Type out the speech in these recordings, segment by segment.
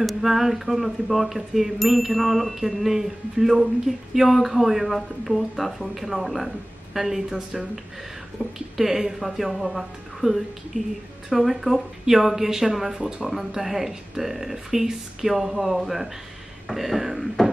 Välkomna tillbaka till min kanal och en ny vlogg. Jag har ju varit borta från kanalen en liten stund och det är för att jag har varit sjuk i två veckor. Jag känner mig fortfarande inte helt eh, frisk. Jag har, eh, eh,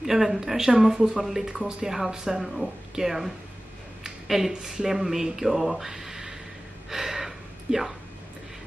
jag vet inte, jag känner mig fortfarande lite konstig i halsen och eh, är lite slemmig och ja,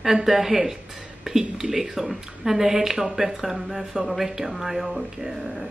inte helt pigg liksom. Men det är helt klart bättre än eh, förra veckan när jag eh,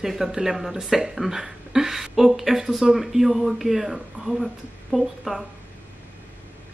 typ inte lämnade scen. och eftersom jag eh, har varit borta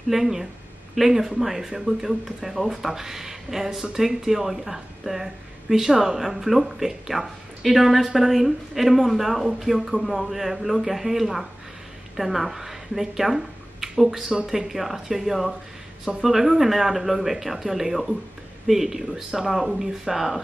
länge, länge för mig för jag brukar uppdatera ofta, eh, så tänkte jag att eh, vi kör en vloggvecka. Idag när jag spelar in är det måndag och jag kommer eh, vlogga hela denna veckan. Och så tänker jag att jag gör som förra gången när jag hade vloggvecka att jag lägger upp videos eller ungefär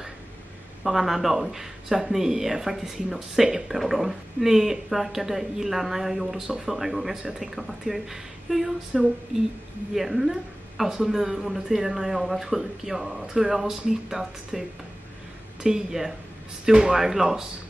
varannan dag så att ni eh, faktiskt hinner se på dem. Ni verkade gilla när jag gjorde så förra gången så jag tänker att jag, jag gör så igen. Alltså nu under tiden när jag har varit sjuk, jag tror jag har snittat typ 10 stora glas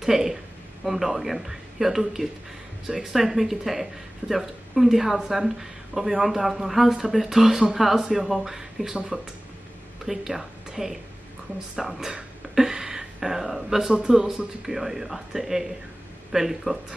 te om dagen. Jag har druckit så extremt mycket te för att jag har haft ont i halsen och vi har inte haft några halstabletter och sånt här så jag har liksom fått dricka te konstant. Eh, men som tur så tycker jag ju att det är väldigt gott.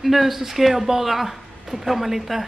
Nu så ska jag bara få på mig lite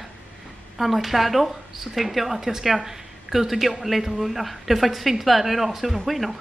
andra kläder. Så tänkte jag att jag ska gå ut och gå lite och rulla. Det är faktiskt fint väder idag, solen skiner.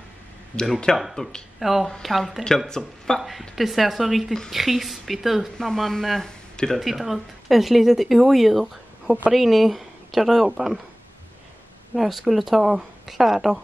Det är nog kallt dock. Ja, kallt är. Kallt som fan. Det ser så riktigt krispigt ut när man eh, Titta ut. tittar ut. Ett litet odjur hoppade in i garderoben när jag skulle ta kläder.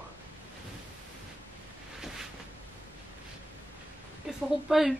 Du får hoppa ut.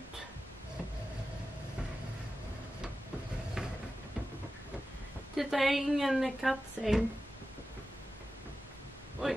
Detta är ingen kattsäng. Oj.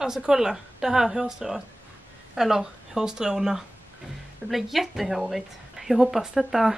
Alltså kolla, det här hårstrået. Eller hårstråna. Det blir jättehårigt. Jag hoppas detta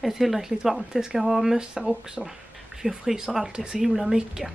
är tillräckligt varmt. Jag ska ha mössa också. För jag fryser alltid så himla mycket.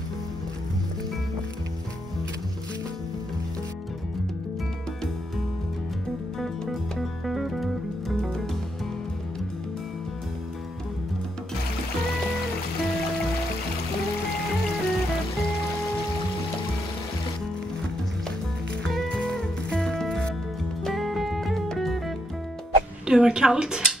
Var kallt.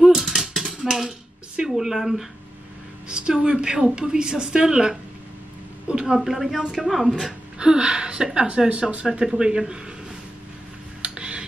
Uh, Men solen stod ju på på vissa ställen. Och där blev det ganska varmt. Uh, så- Alltså jag är så svettig på ryggen.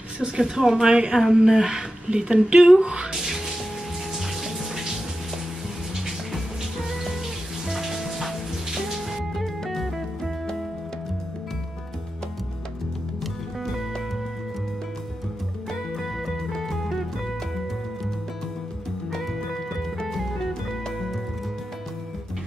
Så jag ska ta mig en uh, liten dusch.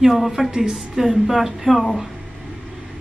Jag har faktiskt eh, börjat på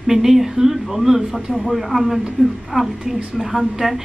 min nya hudvård nu för att jag har ju använt upp allting som jag hade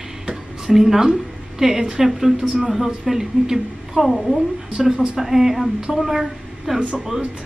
sen innan. Det är tre produkter som jag har hört väldigt mycket bra om. Så det första är en toner. Den ser ut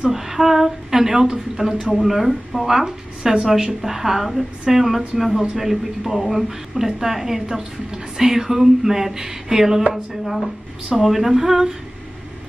så här. En återfuktande toner bara. Sen så har jag köpt det här serumet som jag har hört väldigt mycket bra om. Och detta är ett återfuktande serum med hyaluronsyra. Så har vi den här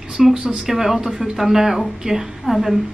som också ska vara återfuktande och eh, även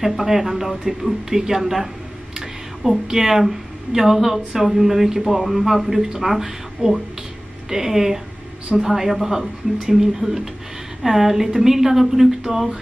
reparerande och typ uppbyggande. Och eh, jag har hört så himla mycket bra om de här produkterna och det är sånt här jag behöver till min hud. Eh, lite mildare produkter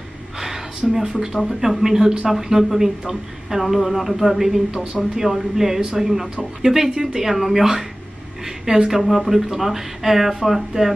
som jag fuktar åt min hud särskilt nu på vintern. Eller nu när det börjar bli vinter och sånt. Jag blir ju så himla torr. Jag vet ju inte än om jag älskar de här produkterna. Eh, för att eh,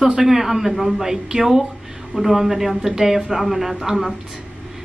Första gången jag använde dem var igår och då använde jag inte det för då använde jag ett annat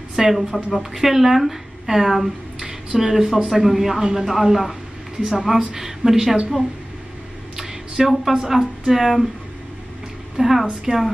serum för att det var på kvällen. Um, så nu är det första gången jag använder alla tillsammans. Men det känns bra. Så jag hoppas att ehm, det här ska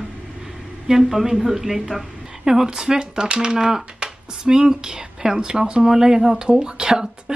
hjälpa min hud lite. Jag har tvättat mina sminkpenslar som har legat här och torkat.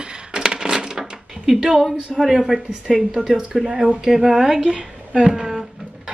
Idag så hade jag faktiskt tänkt att jag skulle åka iväg. Uh,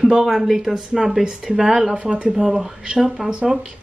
bara en liten snabbis till Väla för att jag behöver köpa en sak.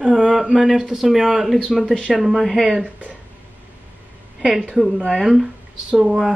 Uh, men eftersom jag liksom inte känner mig helt helt hundra än så uh,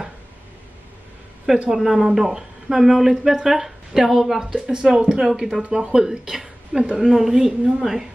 får jag ta den en annan dag när jag mår lite bättre. Det har varit svårt tråkigt att vara sjuk. Vänta, någon ringer mig.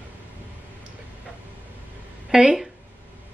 Hej?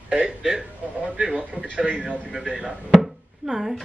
Hej, du, har du inte råkat köra in i någonting med bilen? Nej.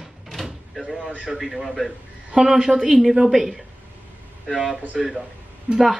Jag tror han har kört in i vår bil. Har någon kört in i vår bil? Ja, på sidan. Va?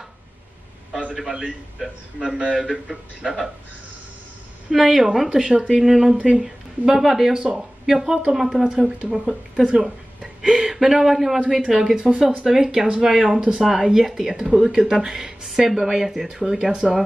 Alltså det var litet, men eh, det bucklar. Nej, jag har inte kört in i någonting. Vad var det jag sa? Jag pratade om att det var tråkigt att vara sjuk. Det tror jag. Men det har verkligen varit skittråkigt. För första veckan så var jag inte så här jätte, jättesjuk utan Sebbe var jätte, jättesjuk. Alltså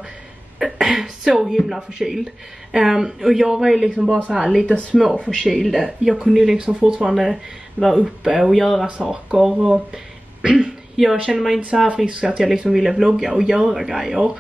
så himla förkyld. Um, och jag var ju liksom bara så här lite små förkyld. Jag kunde ju liksom fortfarande vara uppe och göra saker och jag kände mig inte så här frisk att jag liksom ville vlogga och göra grejer.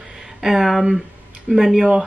Um, men jag,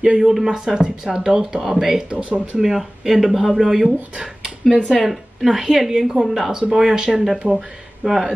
jag gjorde massa typ så här datorarbete och sånt som jag ändå behövde ha gjort. Men sen när helgen kom där så bara jag kände på,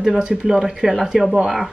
det var typ lördag kväll att jag bara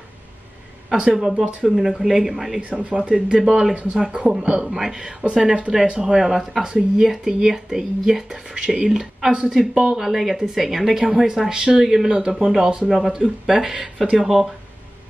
Alltså jag var bara tvungen att gå och lägga mig liksom för att det, det bara liksom så här kom över mig. Och sen efter det så har jag varit alltså jätte jätte jätte förkyld. Alltså typ bara legat i sängen. Det kanske är så här 20 minuter på en dag som jag har varit uppe för att jag har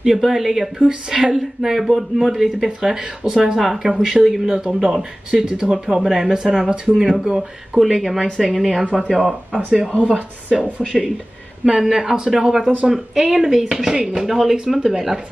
jag började lägga ett pussel när jag mådde lite bättre och så har jag så här kanske 20 minuter om dagen suttit och hållit på med det men sen har jag varit tvungen att gå, gå och lägga mig i sängen igen för att jag, alltså jag har varit så förkyld. Men eh, alltså det har varit en sån envis förkylning. Det har liksom inte velat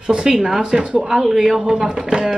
försvinna. Alltså jag tror aldrig jag har varit eh,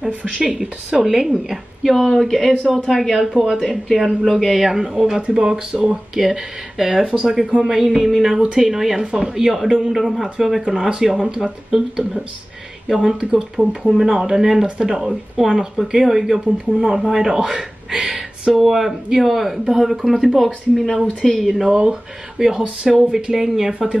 eh förkyld så länge. Jag är så taggad på att äntligen vlogga igen och vara tillbaks och eh, eh försöka komma in i mina rutiner igen för jag, under de här två veckorna, alltså jag har inte varit utomhus. Jag har inte gått på en promenad en endaste dag. Och annars brukar jag ju gå på en promenad varje dag. Så jag behöver komma tillbaks till mina rutiner och jag har sovit länge för att jag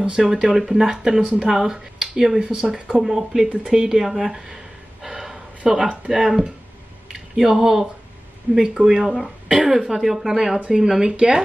har sovit dåligt på natten och sånt här. Jag vill försöka komma upp lite tidigare för att eh, jag har mycket att göra. för att jag har planerat så himla mycket.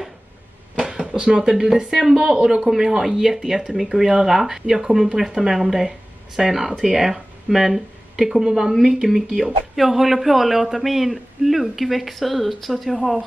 Och snart är det december och då kommer jag ha jätte, jättemycket att göra. Jag kommer berätta mer om det senare till er. Men det kommer vara mycket, mycket jobb. Jag håller på att låta min lugg växa ut så att jag har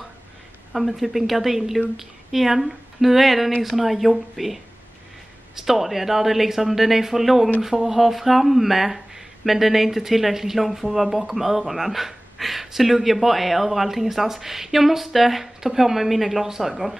ja, men typ en gardinlugg igen. Nu är den i sån här jobbig stadie där det liksom, den är för lång för att ha framme men den är inte tillräckligt lång för att vara bakom öronen. Så luggen bara är överallt ingenstans. Jag måste ta på mig mina glasögon.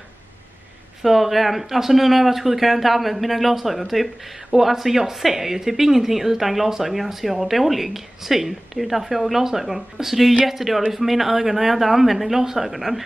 För eh, alltså nu när jag varit sjuk har jag inte använt mina glasögon typ. Och alltså jag ser ju typ ingenting utan glasögon. Alltså jag har dålig syn. Det är ju därför jag har glasögon. Så det är ju jättedåligt för mina ögon när jag inte använder glasögonen.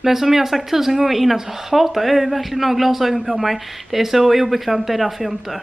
Men som jag har sagt tusen gånger innan så hatar jag ju verkligen att ha glasögon på mig. Det är så obekvämt, det är därför jag inte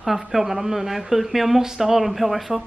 har haft på mig dem nu när jag är sjuk. Men jag måste ha dem på mig för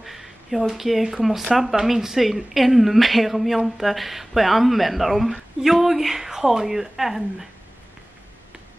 jag eh, kommer sabba min syn ännu mer om jag inte börjar använda dem. Jag har ju en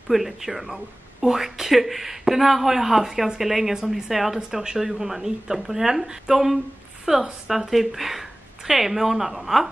bullet journal. Och den här har jag haft ganska länge som ni ser, det står 2019 på den. De första typ tre månaderna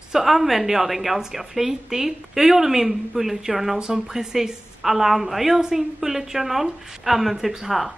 så använde jag den ganska flitigt. Jag gjorde min bullet journal som precis alla andra gör sin bullet journal. Ja men typ så här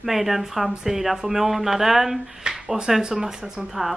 med en framsida för månaden och sen så massa sånt här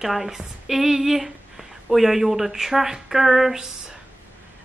grejs i. Och jag gjorde trackers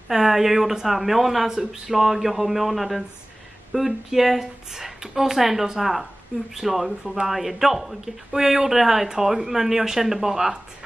Eh, jag gjorde så här månadsuppslag, jag har månadens budget och sen då så här uppslag för varje dag. Och jag gjorde det här ett tag men jag kände bara att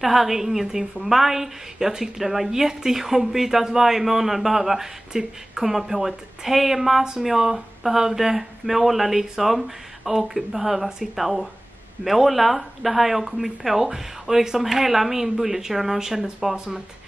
det här är ingenting för mig. Jag tyckte det var jättejobbigt att varje månad behöva typ komma på ett tema som jag behövde måla liksom. Och behöva sitta och måla det här jag kommit på. Och liksom hela min bullet journal kändes bara som ett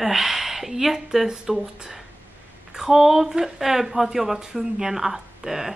eh, jättestort krav eh, på att jag var tvungen att eh,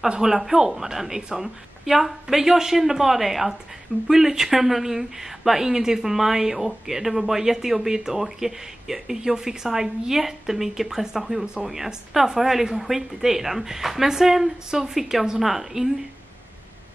att hålla på med den liksom. Ja, men jag kände bara det att bullet journaling var ingenting för mig och det var bara jättejobbigt och jag, jag fick så här jättemycket prestationsångest. Därför har jag liksom skitit i den. Men sen så fick jag en sån här in,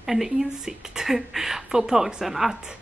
en insikt för ett tag sedan att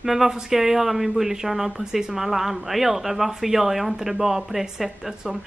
men varför ska jag göra min bullet journal precis som alla andra gör det? Varför gör jag inte det bara på det sättet som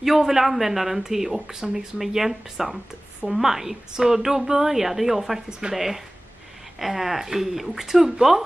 jag vill använda den till och som liksom är hjälpsamt för mig. Så då började jag faktiskt med det eh, i oktober.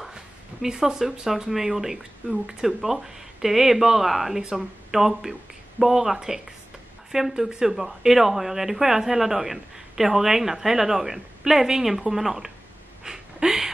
Mitt första uppslag som jag gjorde i, oktober, det är bara liksom dagbok, bara text. 5 oktober, idag har jag redigerat hela dagen. Det har regnat hela dagen. Blev ingen promenad.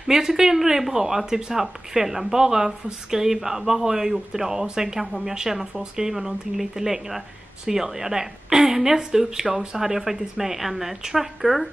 Men jag tycker ändå det är bra att typ så här på kvällen bara få skriva vad har jag gjort idag och sen kanske om jag känner för att skriva någonting lite längre så gör jag det. Nästa uppslag så hade jag faktiskt med en eh, tracker.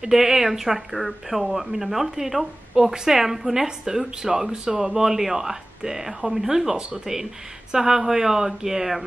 Det är en tracker på mina måltider. Och sen på nästa uppslag så valde jag att eh, ha min hudvårdsrutin. Så här har jag eh,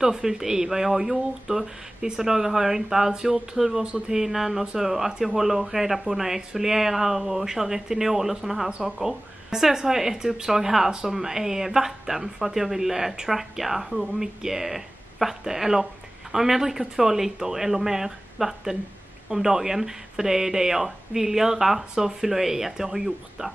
då fyllt i vad jag har gjort och vissa dagar har jag inte alls gjort hudvårdsrutinen och så att jag håller reda på när jag exfolierar och kör retinol och såna här saker. Sen så har jag ett uppslag här som är vatten för att jag vill eh, tracka hur mycket vatten, eller om jag dricker två liter eller mer vatten om dagen, för det är det jag vill göra, så fyller jag i att jag har gjort det.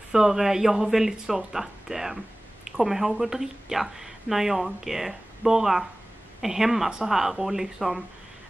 För eh, jag har väldigt svårt att eh, komma ihåg att dricka när jag eh, bara är hemma så här och liksom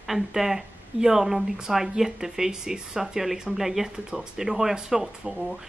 inte gör någonting så här jättefysiskt så att jag liksom blir jättetörstig. Då har jag svårt för att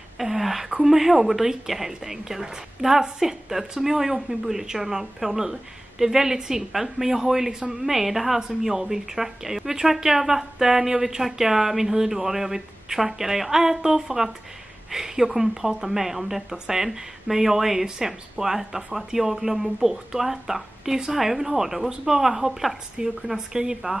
eh, komma ihåg att dricka helt enkelt. Det här sättet som jag har gjort min bullet journal på nu, det är väldigt simpelt men jag har ju liksom med det här som jag vill tracka. Jag vill tracka vatten, jag vill tracka min hudvård, jag vill tracka det jag äter för att jag kommer prata mer om detta sen. Men jag är ju sämst på att äta för att jag glömmer bort att äta. Det är ju så här jag vill ha det och så bara ha plats till att kunna skriva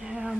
eh,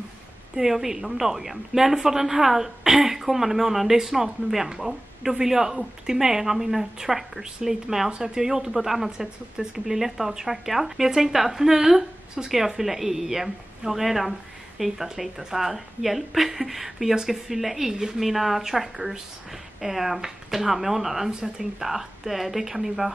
det jag vill om dagen. Men för den här kommande månaden, det är snart november. Då vill jag optimera mina trackers lite mer så att jag har gjort det på ett annat sätt så att det ska bli lättare att tracka. Men jag tänkte att nu så ska jag fylla i, jag har redan ritat lite så här hjälp. Men jag ska fylla i mina trackers eh, den här månaden så jag tänkte att eh, det kan ni vara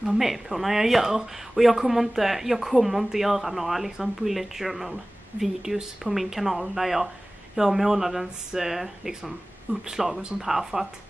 vara med på när jag gör. Och jag kommer inte, jag kommer inte göra några liksom bullet journal videos på min kanal där jag gör månadens eh, liksom uppslag och sånt här för att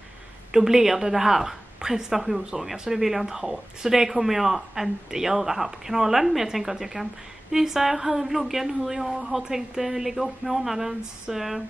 då blir det det här prestationsångest så det vill jag inte ha. Så det kommer jag inte göra här på kanalen men jag tänker att jag kan visa er här i vloggen hur jag har tänkt eh, lägga upp månadens eh,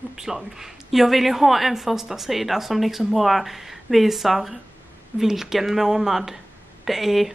uppslag. Jag vill ju ha en första sida som liksom bara visar vilken månad det är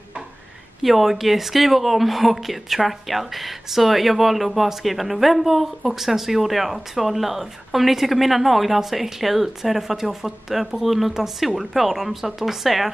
jag eh, skriver om och trackar. Så jag valde att bara skriva november och sen så gjorde jag två löv. Om ni tycker mina naglar ser äckliga ut så är det för att jag har fått eh, brun utan sol på dem så att de ser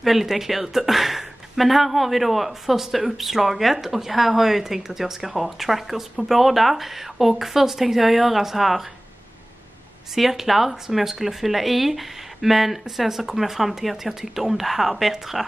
väldigt äckliga ut. Men här har vi då första uppslaget och här har jag ju tänkt att jag ska ha trackers på båda. Och först tänkte jag göra så här cirklar som jag skulle fylla i. Men sen så kom jag fram till att jag tyckte om det här bättre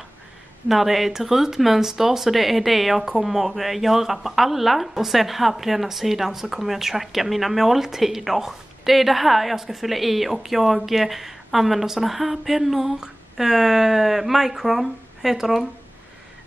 när det är ett rutmönster så det är det jag kommer eh, göra på alla. Och sen här på denna sidan så kommer jag tracka mina måltider. Det är det här jag ska fylla i och jag eh, använder såna här pennor. Uh, Micron heter de.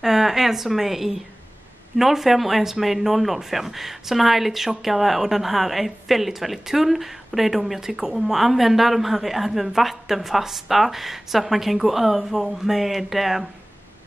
Uh, en som är i 05 och en som är 005. Så den här är lite tjockare och den här är väldigt väldigt tunn. Och det är de jag tycker om att använda. De här är även vattenfasta. Så att man kan gå över med eh,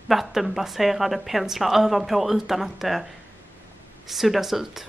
vattenbaserade penslar ovanpå utan att det suddas ut.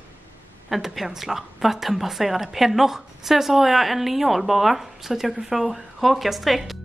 Inte penslar, vattenbaserade pennor. Sen så har jag en linjal bara så att jag kan få raka streck.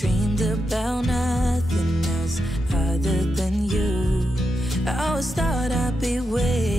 Dreamed about nothing else other than you. I always thought I'd be waiting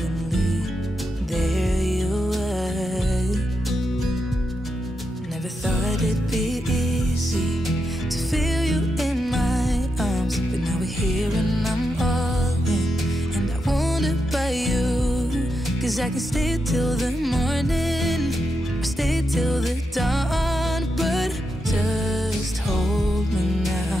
I can stay till the morning stay till the dawn, but just hold me now.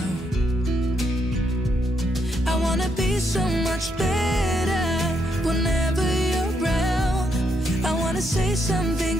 I wanna be so much better whenever you're around. I wanna say something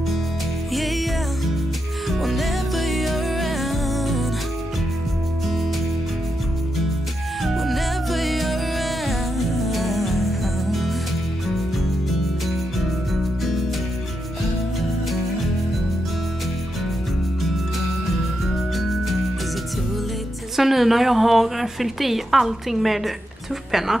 Så nu när jag har fyllt i allting med tuschpenna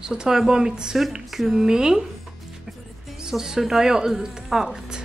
så tar jag bara mitt suddgummi så suddar jag ut allt.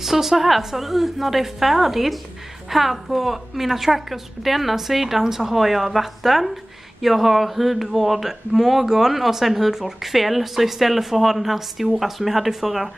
Så så här ser det ut när det är färdigt. Här på mina trackers på denna sidan så har jag vatten. Jag har hudvård morgon och sen hudvård kväll. Så istället för att ha den här stora som jag hade förra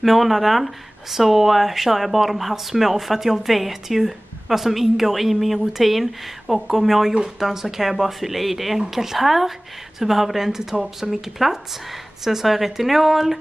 månaden så eh, kör jag bara de här små för att jag vet ju vad som ingår i min rutin. Och om jag har gjort den så kan jag bara fylla i det enkelt här. Så behöver det inte ta upp så mycket plats. Sen så har jag retinol,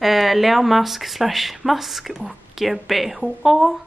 eh, lermask slash mask och eh, BHA.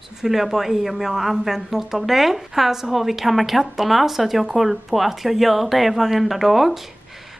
Så fyller jag bara i om jag har använt något av det. Här så har vi kamma katterna så att jag har koll på att jag gör det varenda dag.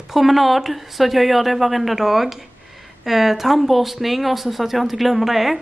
Promenad så att jag gör det varenda dag. Eh, tandborstning och så, så att jag inte glömmer det.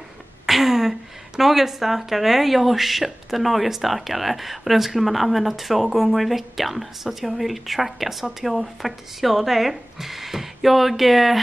Nagelstärkare, jag har köpt en nagelstärkare och den skulle man använda två gånger i veckan. Så att jag vill tracka så att jag faktiskt gör det. Jag eh,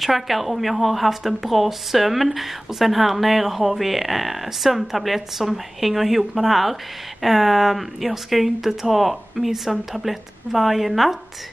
trackar om jag har haft en bra sömn och sen här nere har vi eh, sömntablett som hänger ihop med det här. Eh, jag ska ju inte ta min sömntablett varje natt.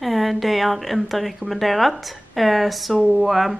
Eh, det är inte rekommenderat. Eh, så eh,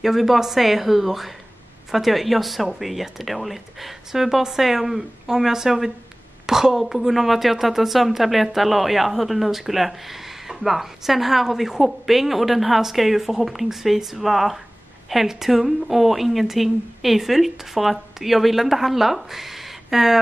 jag vill bara se hur för att jag, jag sover ju jättedåligt. Så jag vill bara se om, om jag sovit bra på grund av att jag har tagit en sömntablett eller ja, hur det nu skulle vara. Sen här har vi shopping och den här ska ju förhoppningsvis vara helt tum och ingenting ifyllt för att jag vill inte handla.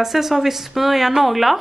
Sen så har vi smörja naglar.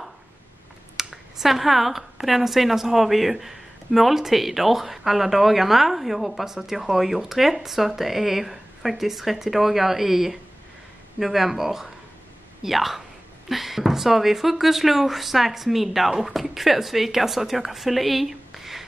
Sen här på denna sidan så har vi ju måltider alla dagarna. Jag hoppas att jag har gjort rätt så att det är faktiskt 30 dagar i november. Ja. Så har vi frukost, lunch, snacks, middag och kvällsfika så att jag kan fylla i.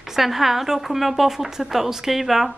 Sen här då kommer jag bara fortsätta att skriva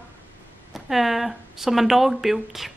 eh, som en dagbok.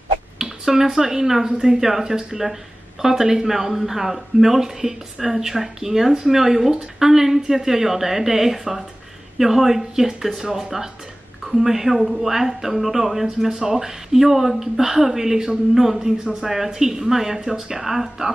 Som jag sa innan så tänkte jag att jag skulle prata lite mer om den här måltidstrackingen eh, som jag har gjort. Anledningen till att jag gör det, det är för att jag har jättesvårt att komma ihåg att äta under dagen som jag sa. Jag behöver ju liksom någonting som säger till mig att jag ska äta.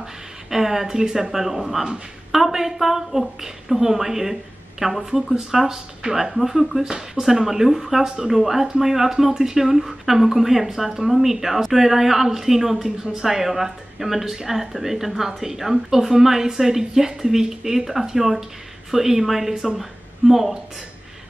Eh, till exempel om man arbetar och då har man ju kanske frukostrast, då äter man frukost. Och sen har man lunchrast och då äter man ju automatiskt lunch. När man kommer hem så äter man middag. Då är det ju alltid någonting som säger att ja men du ska äta vid den här tiden. Och för mig så är det jätteviktigt att jag får i mig liksom mat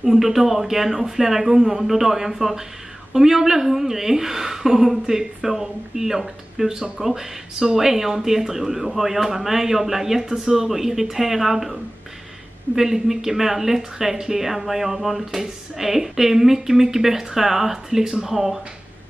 under dagen och flera gånger under dagen för om jag blir hungrig och typ får lågt blodsocker så är jag inte jätterolig att ha att göra med. Jag blir jättesur och irriterad och väldigt mycket mer lättretlig än vad jag vanligtvis är. Det är mycket, mycket bättre att liksom ha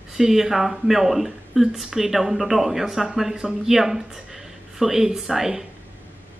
fyra mål utspridda under dagen så att man liksom jämt får i sig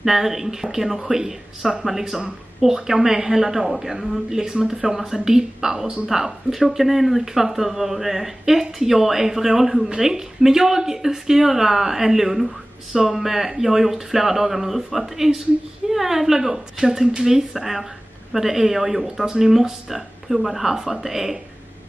näring och energi så att man liksom orkar med hela dagen och liksom inte får massa dippar och sånt här. Klockan är nu kvart över eh, ett, jag är vrålhungrig. Men jag ska göra en lunch som eh, jag har gjort i flera dagar nu för att det är så jävla gott. Så jag tänkte visa er vad det är jag har gjort. Alltså ni måste prova det här för att det är,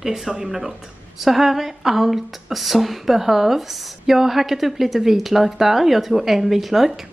det är så himla gott. Så här är allt som behövs. Jag har hackat upp lite vitlök där. Jag tog en vitlök.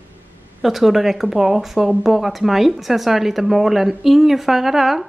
Jag tror det räcker bra för att borra till mig. Sen så har jag lite malen ingefära där.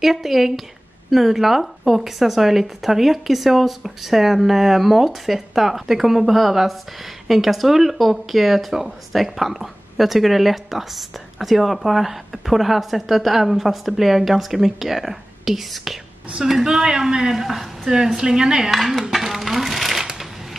Ett ägg, nudlar och sen så har jag lite teriyakisås och sen eh, matfett där. Det kommer behövas en kastrull och eh, två stekpannor. Jag tycker det är lättast att göra på, på det här sättet även fast det blir ganska mycket disk. Så vi börjar med att eh, slänga ner nudlarna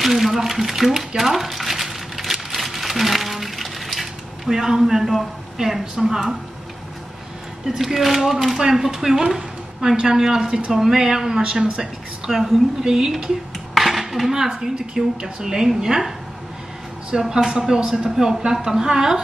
nu när vattnet kokar. Och jag använder en sån här. Det tycker jag är lagom för en portion. Man kan ju alltid ta mer om man känner sig extra hungrig. Och de här ska ju inte koka så länge. Så jag passar på att sätta på plattan här.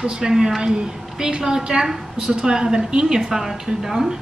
Så slänger jag i vitlöken. Och så tar jag även ingefärakryddan.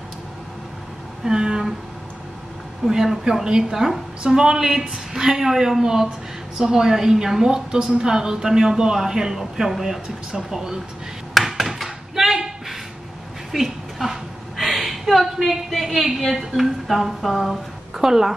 Ehm, och häller på lite. Som vanligt när jag gör mat så har jag inga mått och sånt här utan jag bara häller på det jag tycker ser bra ut. Nej! Fitta! Jag knäckte ägget utanför. Kolla.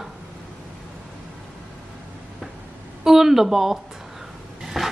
Underbart.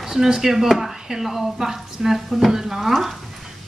Så nu ska jag bara hälla av vattnet på nudlarna.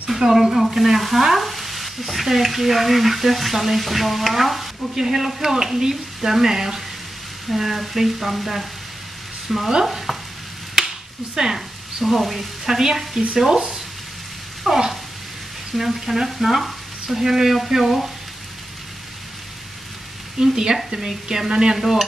Så får de åka ner här. Så steker jag in dessa lite bara. Och jag häller på lite mer eh, flytande smör. Och sen så har vi teriyakisås Åh, som jag inte kan öppna. Så häller jag på. Inte jättemycket men ändå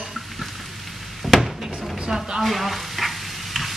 liksom så att alla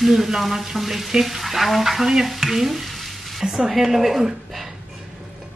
nudlarna kan bli täckta av teriyakin. Så häller vi upp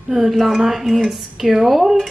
nudlarna i en skål.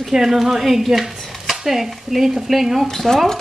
Okej, nu har ägget stekt lite för länge också.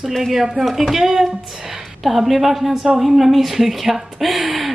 Så lägger jag på ägget. Det här blir verkligen så himla misslyckat.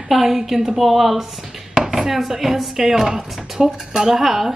Det här gick inte bra alls. Sen så älskar jag att toppa det här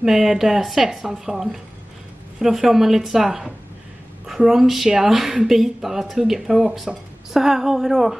med eh, sesamfrön. För då får man lite så här crunchiga bitar att tugga på också. Så här har vi då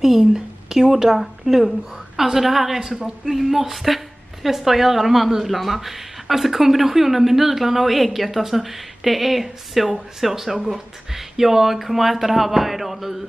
min goda lunch. Alltså det här är så gott. Ni måste testa att göra de här nudlarna. Alltså kombinationen med nudlarna och ägget, alltså det är så, så, så gott. Jag kommer att äta det här varje dag nu.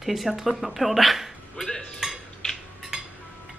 Tills jag tröttnar på det. With this,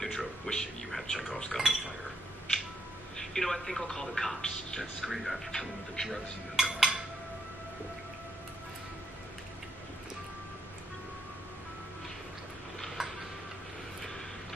Neutro, wishing you had Chekhov's gun of fire. You know, I think I'll call the cops. That's great. I'd kill him with the drugs in the car.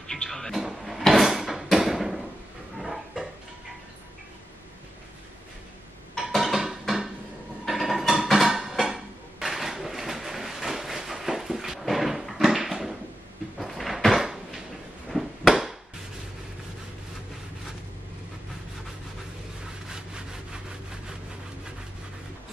You tell them.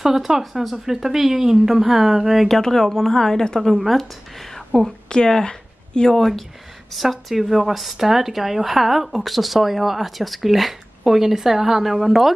För ett tag sedan så flyttade vi ju in de här eh, garderoberna här i detta rummet. Och eh, jag satte ju våra städgrejer här och så sa jag att jag skulle organisera här någon dag.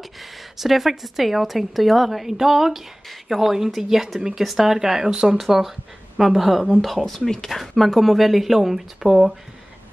Så det är faktiskt det jag har tänkt att göra idag. Jag har ju inte jättemycket städgrejer och sånt för man behöver inte ha så mycket. Man kommer väldigt långt på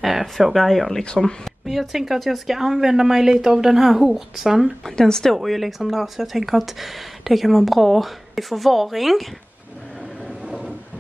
eh, få grejer liksom. Men jag tänker att jag ska använda mig lite av den här hortsen. Den står ju liksom där så jag tänker att det kan vara bra i förvaring.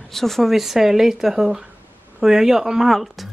Så får vi se lite hur, hur jag gör med allt.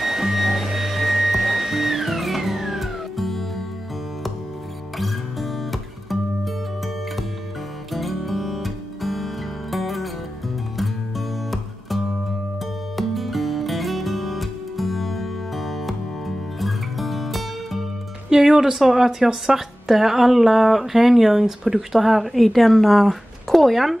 Jag gjorde så att jag satte alla rengöringsprodukter här i denna korgen.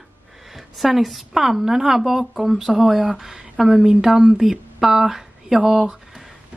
Sen i spannen här bakom så har jag ja, med min dammvippa. Jag har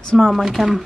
sån här man kan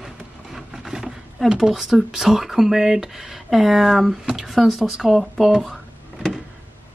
eh, borsta upp saker med. Eh, fönsterskrapor.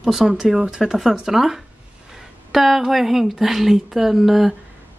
Och sånt till att tvätta fönsterna. Där har jag hängt en liten eh,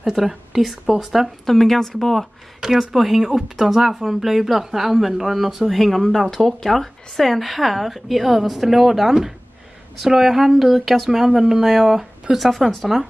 vet du det, diskborste. De är ganska bra, ganska bra att hänga upp dem så här för de blir ju blöt när jag använder den och så hänger den där och torkar. Sen här i översta lådan så la jag handdukar som jag använder när jag putsar fönsterna.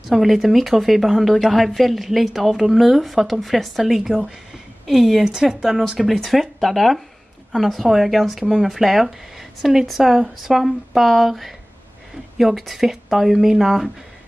Som var lite mikrofiberhanddukar. Här är väldigt lite av dem nu för att de flesta ligger i tvätten och ska bli tvättade. Annars har jag ganska många fler. Sen lite så här svampar. Jag tvättar ju mina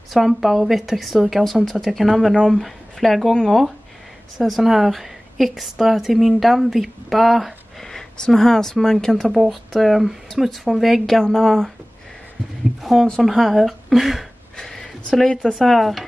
svampar och wettexdukar och sånt så att jag kan använda dem flera gånger. Sen sån här extra till min dammvippa. Såna här som man kan ta bort eh, smuts från väggarna. Ha en sån här. Så lite så här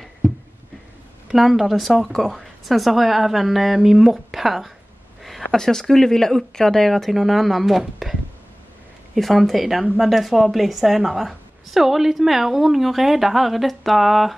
blandade saker. Sen så har jag även eh, min mopp här. Alltså jag skulle vilja uppgradera till någon annan mopp i framtiden. Men det får bli senare. Så lite mer ordning och reda här i detta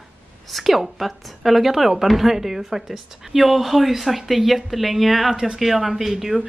skåpet. Eller garderoben är det ju faktiskt. Jag har ju sagt det jättelänge att jag ska göra en video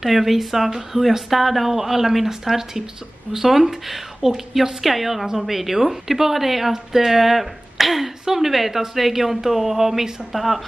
där jag visar hur jag städar och alla mina städtips och sånt. Och jag ska göra en sån video. Det är bara det att eh, som ni vet, alltså det går inte att ha missat det här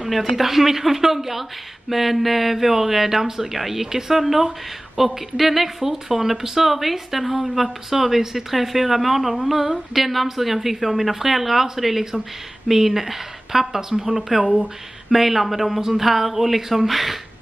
om ni har tittat på mina vloggar. Men eh, vår eh, dammsugare gick sönder och den är fortfarande på service. Den har väl varit på service i 3-4 månader nu. Den dammsugaren fick vi av mina föräldrar så det är liksom min pappa som håller på och mailar med dem och sånt här och liksom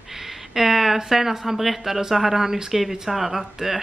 eh, senast han berättade så hade han ju skrivit så här att eh,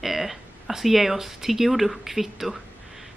eh, alltså ge oss tillgodokvitto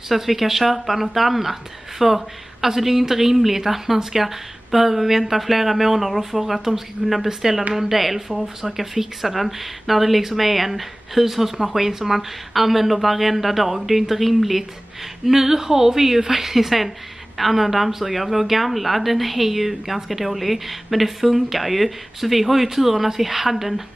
så att vi kan köpa något annat. För alltså det är ju inte rimligt att man ska behöva vänta flera månader för att de ska kunna beställa någon del för att försöka fixa den. När det liksom är en hushållsmaskin som man använder varenda dag. Det är ju inte rimligt. Nu har vi ju faktiskt en annan dammsugare. Vår gamla, den är ju ganska dålig. Men det funkar ju. Så vi har ju turen att vi hade en,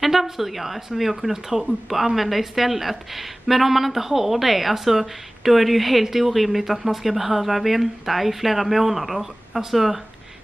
en dammsugare som vi har kunnat ta upp och använda istället. Men om man inte har det, alltså då är det ju helt orimligt att man ska behöva vänta i flera månader. Alltså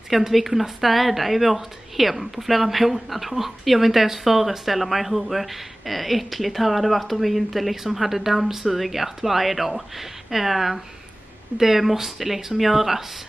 ska inte vi kunna städa i vårt hem på flera månader? Jag vill inte ens föreställa mig hur eh, äckligt här hade varit om vi inte liksom hade dammsugat varje dag. Eh, det måste liksom göras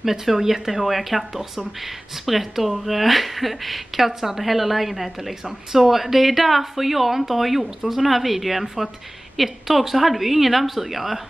med två jättehåriga katter som sprätter eh, kattsand i hela lägenheten liksom. Så det är därför jag inte har gjort en sån här video än för att ett tag så hade vi ju ingen dammsugare.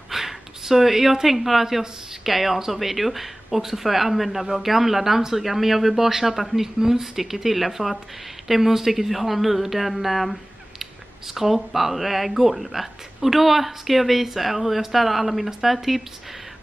Så jag tänker att jag ska göra en sån video och så får jag använda vår gamla dammsugare men jag vill bara köpa ett nytt munstycke till det för att det munstycket vi har nu den eh, skrapar eh, golvet. Och då ska jag visa er hur jag städar alla mina städtips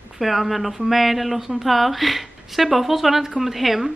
och vad jag använder för medel och sånt här. Sebbe har fortfarande inte kommit hem.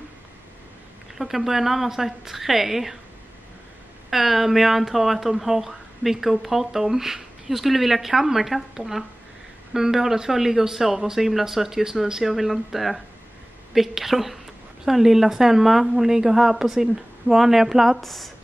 Klockan börjar närma sig tre. Eh, men jag antar att de har mycket att prata om. Jag skulle vilja kamma katterna. Men båda två ligger och sover så himla sött just nu så jag vill inte väcka dem. Sen lilla Selma, hon ligger här på sin vanliga plats.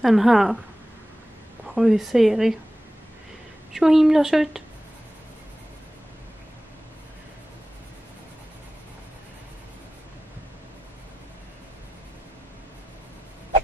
Sen här har vi Siri. Så himla söt.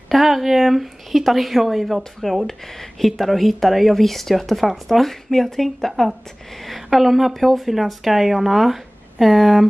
Det här eh, hittade jag i vårt förråd. Hittade och hittade, jag visste ju att det fanns där. Men jag tänkte att alla de här påfyllnadsgrejerna eh,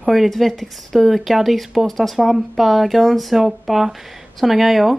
har ju lite vettextdukar, diskborstar, svampar, grönsåpa, sådana grejer.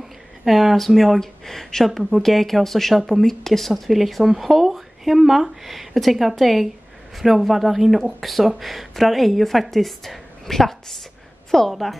Eh, som jag köper på GK och köper mycket så att vi liksom har hemma. Jag tänker att det får lov att vara där inne också. För där är ju faktiskt plats för det.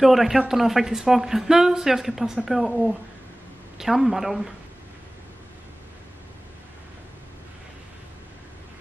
Båda katterna har faktiskt vaknat nu så jag ska passa på att kamma dem.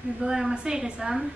Vi börjar med Sirisen.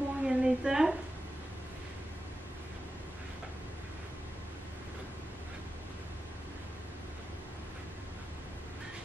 Magen lite.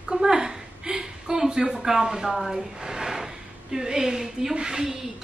Kom här. Kom så jag får kamma dig. Du är lite jobbig.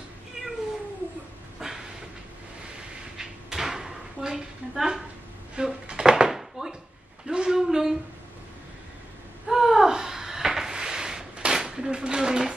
Oj, vänta. Jo. Oj. Lugn, lugn, lugn. Ah. Ska du få godis?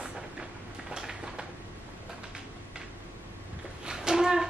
Kom här.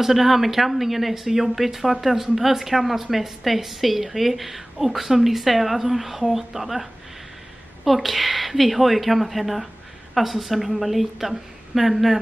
Alltså det här med kamningen är så jobbigt för att den som behövs kammas mest är Siri. Och som ni ser, alltså hon hatar det. Och vi har ju kammat henne, alltså sen hon var liten. Men eh,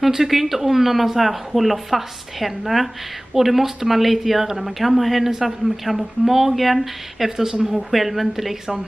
hon tycker inte om när man så här håller fast henne. Och det måste man lite göra när man kammar henne, särskilt när man kammar på magen. Eftersom hon själv inte liksom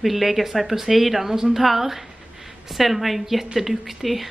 vill lägga sig på sidan och sånt här. Selma är ju jätteduktig.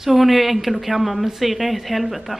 Så hon är ju enkel att kamma men Siri är ett helvete.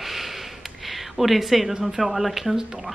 Och det är Siri som får alla knutorna.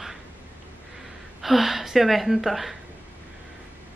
Så jag vet inte.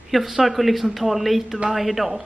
Jag försöker liksom ta lite varje dag.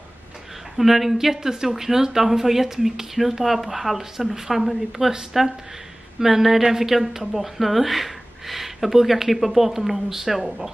Hon hade en jättestor knuta, hon får jättemycket knutar här på halsen och framme vid bröstet. Men eh, den fick jag inte ta bort nu. Jag brukar klippa bort dem när hon sover.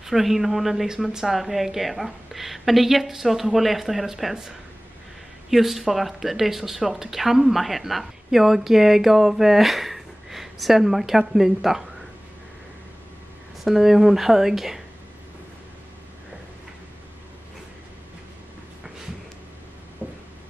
För då hinner hon liksom inte så här reagera. Men det är jättesvårt att hålla efter hennes päls. Just för att det är så svårt att kamma henne. Jag eh, gav eh, Selma kattmynta. Så nu är hon hög.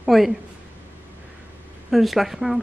Oj. Nu är det slagsmål.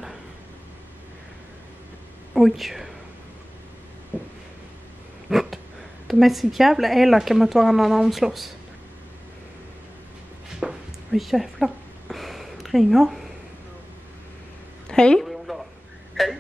Oj. De är så jävla elaka mot varandra när de slåss. Oj jävlar. Ringer. Hej. Hej.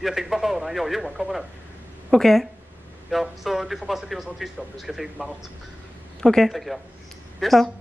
Jag tänkte bara höra när jag och Johan kommer nu. Okej. Ja, så du får bara se till att vara tyst om du ska filma något, Okej. tänker jag. Yes? Ja.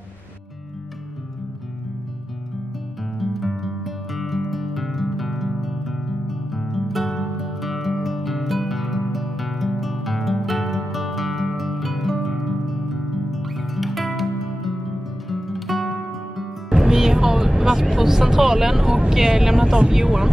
Varit på Centralen och eh, lämnat av Johan.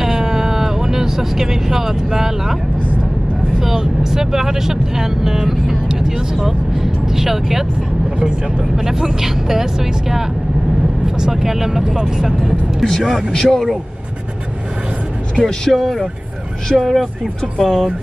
Eh, och nu så ska vi köra till Väla. För Sebbe hade köpt en, eh, ett ljusrör till köket. Det funkar inte. Men det funkar inte så vi ska försöka lämna tillbaka den. Jävel, kör då! Ska jag köra? Köra fort som fan.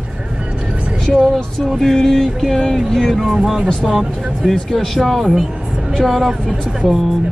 Köra så det ryker genom halva stan. Vi ska köra, köra fort som fan.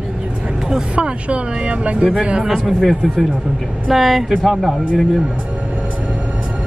Hur fan kör den jävla Det är väldigt många som inte vet hur filerna funkar. Nej. Typ han där i den gula.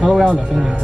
Han har ju alla filer.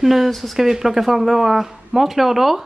Nu så ska vi plocka fram våra matlådor.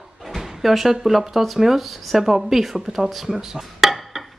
Jag har köttbullar och potatismos. Sebbe har biff och potatismos.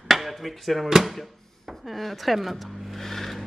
Jag äter mycket sedan vad vi brukar. Eh, tre minuter.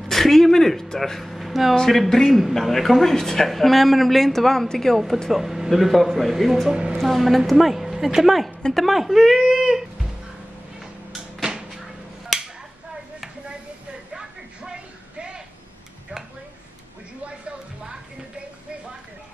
Tre minuter? Ja. Ska det brinna när jag kommer ut här? Men, men det blir inte varmt igår på två. Det blir bara för mig. Det är också. Ja, men inte mig. Inte mig. Inte mig. Advertisers,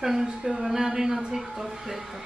Kan du skruva ner dina TikTok lite?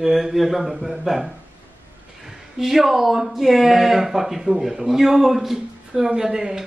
Eh, Jag glömde. Vem? Jag... Nej, Eh, den fucking frågan Thomas. jag frågade...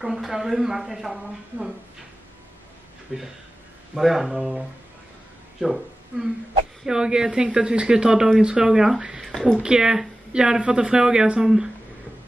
De ska rymma tillsammans. Mm. Vilka? Marianne och Joe. Jag eh, tänkte att vi skulle ta dagens fråga. Och eh, jag hade fått en fråga som,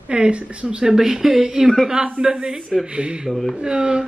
eh, som Sebbe är inblandad i. Sebbe inblandad. Ja.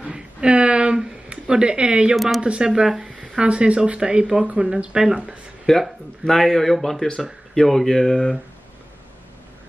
ehm, och det är, jobbar inte Sebbe, han syns ofta i bakgrunden spelandes. Ja, nej jag jobbar inte just nu. Jag eh,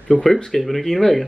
blev sjukskriven och gick in i vägen.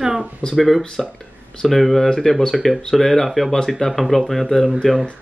Ja, Och så blev jag uppsagd. Så nu eh, sitter jag bara och söker jobb. Så det är därför jag bara sitter här framför datorn och jag inte gör någonting annat.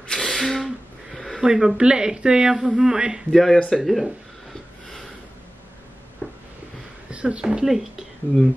oj vad blek du är jämfört med mig. Ja, jag säger det. Ut som ett lik. Mm.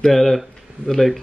Det är det. Det är lik.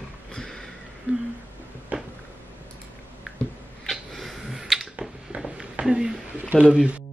Nu I love you.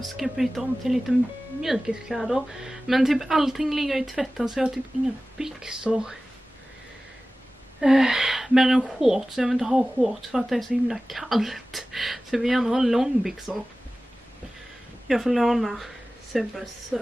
Jag ska byta om till lite mjukiskläder. Men typ allting ligger i tvätten så jag har typ inga byxor. Eh, mer än shorts, jag vill inte ha shorts för att det är så himla kallt. Så jag vill gärna ha långbyxor. Jag får låna Sebbes uh,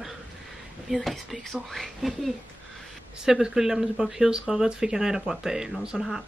mjukisbyxor. Sebbe skulle lämna tillbaka ljusröret fick jag reda på att det är någon sån här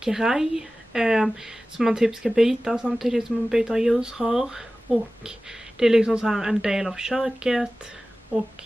grej eh, som man typ ska byta samtidigt som man byter ljusrör och det är liksom så här en del av köket och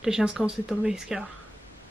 det känns konstigt om vi ska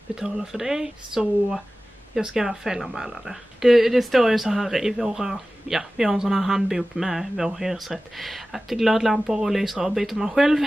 betala för det så jag ska felanmäla det. det. Det står ju så här i våra ja, vi har en sån här handbok med vår hyresrätt. Att glödlampor och lysrör byter man själv.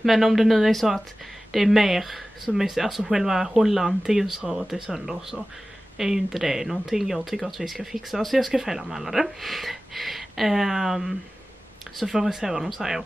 Men om det nu är så att det är mer som är, alltså själva hållaren till ljusröret är sönder så är ju inte det någonting jag tycker att vi ska fixa. Så jag ska felanmäla det. Um, så får vi se vad de säger.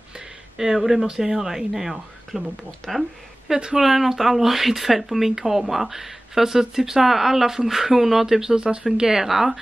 Eh, och det måste jag göra innan jag glömmer bort det. Jag tror det är något allvarligt fel på min kamera. För så typ så här alla funktioner har typ slutat fungera.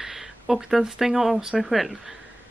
Och den stänger av sig själv.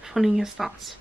Från ingenstans.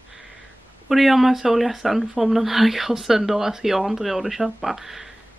Och det gör mig så ledsen för om den här går sönder, alltså jag har inte råd att köpa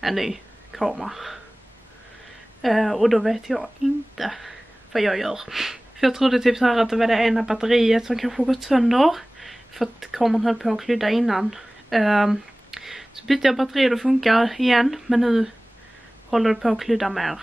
en ny kamera. Uh, och då vet jag inte vad jag gör. För jag trodde typ så här att det var det ena batteriet som kanske gått sönder. För att kameran höll på att klydda innan. Um, så bytte jag batteri och det funkar igen. Men nu håller det på att klydda mer.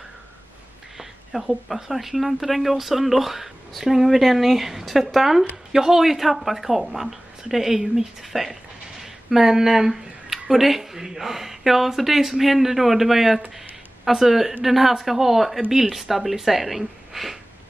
Jag hoppas verkligen inte den går sönder. Slänger vi den i tvätten. Jag har ju tappat kameran. Så det är ju mitt fel. Men, um, och det, ja så det som hände då det var ju att Alltså den här ska ha bildstabilisering.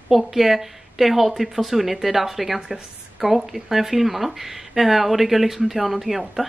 Och eh, det har typ försvunnit, det är därför det är ganska skakigt när jag filmar. Eh, och det går liksom inte att göra någonting åt det.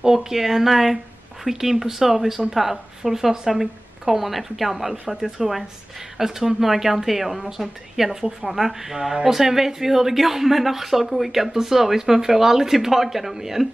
Och eh, nej, skicka in på service och sånt här. För det första, min kameran är för gammal för att jag tror ens, alltså, jag tror inte några garantier och sånt gäller fortfarande. Nej. Och sen vet vi hur det går med när saker skickat på service, man får aldrig tillbaka dem igen.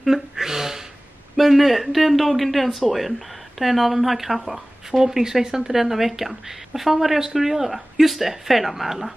Men eh, den dagen, den sorgen, det är när den här kraschar. Förhoppningsvis inte denna veckan. Vad fan var det jag skulle göra? Just det, felanmäla.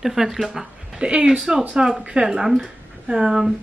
Det får jag inte glömma. Det är ju svårt så här på kvällen. Um,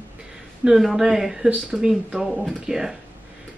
nu när det är höst och vinter och uh,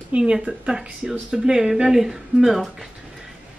inget dagsljus. Det blir ju väldigt mörkt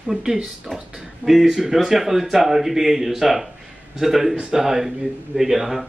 och dystert. Vi skulle kunna skaffa lite RGB-ljus här. Och sätta det här, lägga här.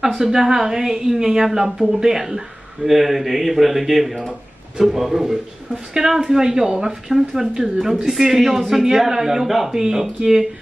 Alltså det här är ingen jävla bordell. Det är ingen bordell, det är en gamingkanal. Toaprovet. Varför ska det alltid vara jag? Varför kan det inte vara du? De tycker ju jag är sån jävla jobbig...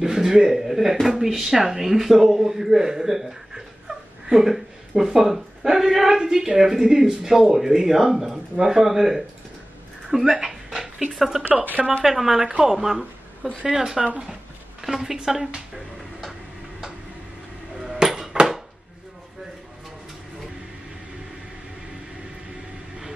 Du, du är det. Jobbig kärring. Ja, du är det. Vad fan? Nej, jag kan alltid tycka det. För det är du som klagar, ingen annan. Vad fan är det? Men, fixat och klart. Kan man felanmäla kameran hos hyresvärden? Kan de fixa det?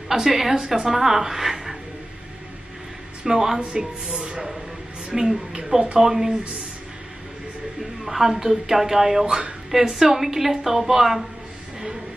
Alltså jag älskar såna här små ansikts smink, borttagnings handdukar grejer. Det är så mycket lättare att bara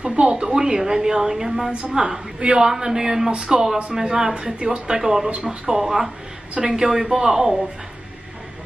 få bort oljerengöringen med en sån här. Och jag använder ju en mascara som är sån här 38 graders mascara. Så den går ju bara av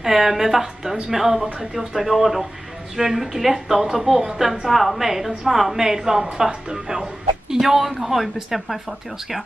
eh, med vatten som är över 38 grader. Så det är mycket lättare att ta bort den så här med en sån här med varmt vatten på. Jag har ju bestämt mig för att jag ska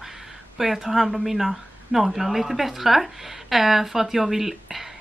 börja ta hand om mina naglar lite bättre. Eh, för att jag vill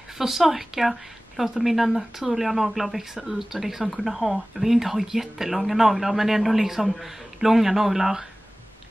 försöka låta mina naturliga naglar växa ut och liksom kunna ha, jag vill inte ha jättelånga naglar men ändå liksom långa naglar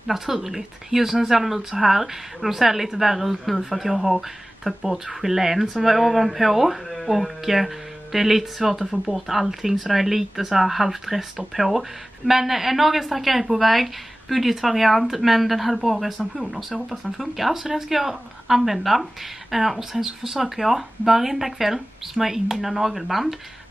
naturligt. Just nu ser de ut så här. De ser lite värre ut nu för att jag har tagit bort gelén som var ovanpå och eh, det är lite svårt att få bort allting så det är lite så här halvt rester på. Men eh, en nagelstackare är på väg. Budgetvariant men den hade bra recensioner så jag hoppas den funkar. Så den ska jag använda. Eh, och sen så försöker jag varenda kväll smörja in mina nagelband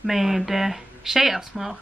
med eh, tjejasmör.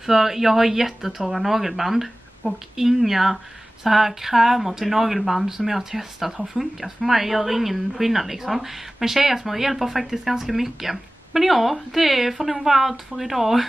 För jag har jättetorra nagelband och inga så här krämer till nagelband som jag har testat har funkat. För mig gör ingen skillnad liksom. Men tjejasmör hjälper faktiskt ganska mycket. Men ja, det får nog vara allt för idag.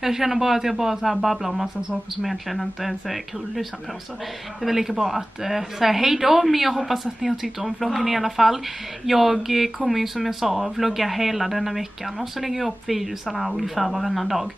Jag känner bara att jag bara så här babblar om massa saker som egentligen inte ens är kul att lyssna på. Så det är väl lika bra att eh, säga hej då. Men jag hoppas att ni har tyckt om vloggen i alla fall. Jag eh, kommer ju som jag sa vlogga hela denna veckan. Och så lägger jag upp videosarna ungefär varannan dag.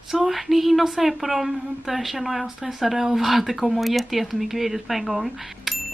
Så ni hinner se på dem och inte känner er stressade över att det kommer jättemycket videos på en gång.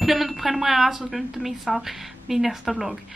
Glöm inte att prenumerera så att du inte missar min nästa vlogg.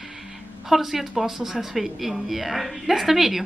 Ha det så jättebra så ses vi i eh, nästa video.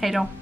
Hej då!